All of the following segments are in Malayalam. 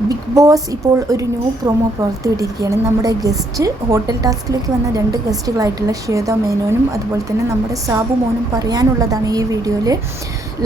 ബിഗ് ബോസ് ഇപ്പോൾ ഒരു ന്യൂ പ്രൊമോ പുറത്തുവിട്ടിരിക്കുകയാണ്. നമ്മുടെ ഗസ്റ്റ് ഹോട്ടൽ ടാസ്കിലേക്ക് വന്ന രണ്ട് ഗസ്റ്റുകളായിട്ടുള്ള ശ്വേത മേനോനും അതുപോലെ തന്നെ നമ്മുടെ സാബു മോനും പറയാനുള്ളതാണ് ഈ വീഡിയോയിൽ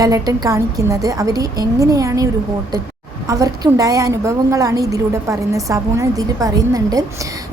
ലലട്ടൻ കാണിക്കുന്നത്. അവർ എങ്ങനെയാണ് ഒരു ഹോട്ടൽ അവർക്കുണ്ടായ അനുഭവങ്ങളാണ് ഇതിലൂടെ പറയുന്നത്. സാബൂണ ഇതിൽ പറയുന്നുണ്ട്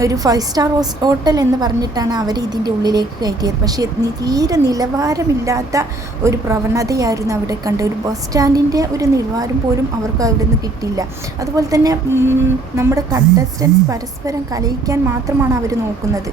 ഒരു ഫൈവ് സ്റ്റാർ ഹോട്ടൽ എന്ന് പറഞ്ഞിട്ടാണ് അവർ ഇതിന്റെ ഉള്ളിലേക്ക് കയറ്റിയത്. പക്ഷേ തീരെ നിലവാരമില്ലാത്ത ഒരു പ്രവണതയായിരുന്നു അവിടെ കണ്ട് ഒരു ബസ് സ്റ്റാൻഡിന്റെ ഒരു നിലവാരം പോലും അവർക്ക് അവിടെ നിന്ന് കിട്ടില്ല അതുപോലെ തന്നെ നമ്മുടെ കണ്ടസ്റ്റൻസ് പരസ്പരം കലയിക്കാൻ മാത്രമാണ് അവർ നോക്കുന്നത്.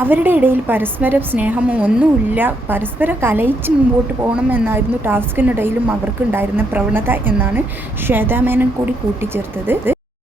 അവരുടെ ഇടയിൽ പരസ്പരം സ്നേഹമോ ഒന്നുമില്ല. പരസ്പരം കലയിച്ച് മുമ്പോട്ട് പോകണം എന്നായിരുന്നു ടാസ്കിനിടയിലും അവർക്കുണ്ടായിരുന്ന പ്രവണത എന്നാണ് ശ്വേതാമേനൻ കൂടി കൂട്ടിച്ചേർത്തത്.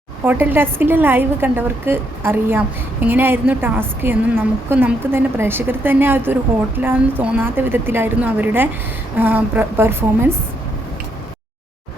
ഹോട്ടൽ ടാസ്കിന്റെ ലൈവ് കണ്ടവർക്ക് അറിയാം. എങ്ങനെയായിരുന്നു ടാസ്ക് എന്നും നമുക്ക് നമുക്ക് തന്നെ പ്രേക്ഷകർ തന്നെ അതൊരു ഹോട്ടലാണെന്ന് തോന്നാത്ത വിധത്തിലായിരുന്നു അവരുടെ പെർഫോമൻസ്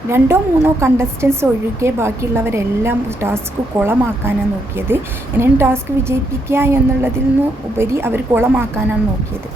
രണ്ടോ മൂന്നോ കണ്ടസ്റ്റൻസ് ഒഴികെ ബാക്കിയുള്ളവരെല്ലാം ടാസ്ക് കുളമാക്കാനാണ് നോക്കിയത്. ഇനിയും ടാസ്ക് വിജയിപ്പിക്കുക എന്നുള്ളതിൽ നിന്ന് ഉപരി അവർ കുളമാക്കാനാണ് നോക്കിയത്.